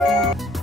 you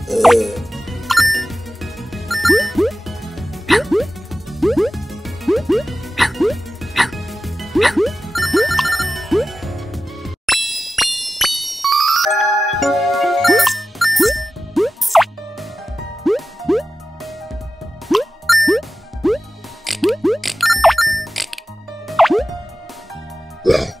Yeah.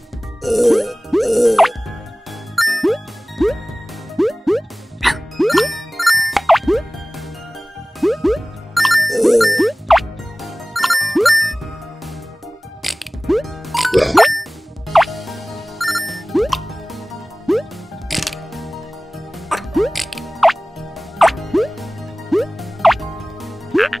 Yeah.